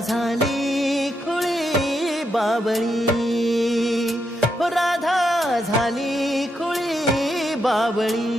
झाली खुळी बाबळी हो, राधा झाली खुळी बाबळी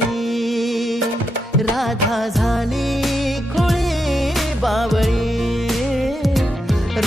राधा झाली खुळी बाबळी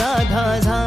राधा झाली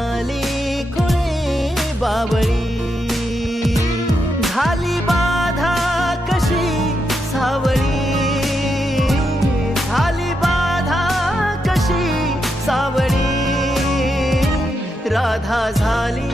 राधा झाली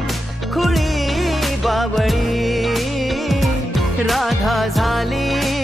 खुळी बावळी. राधा झाली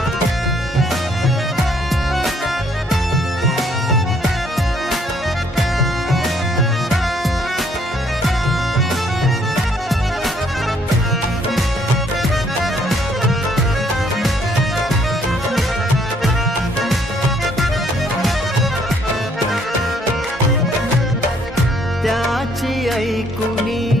চিয়াই কুনি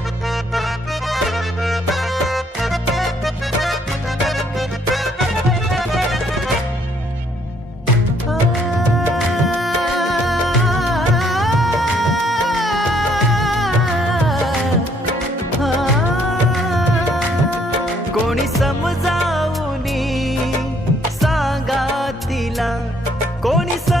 Oni sa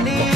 你。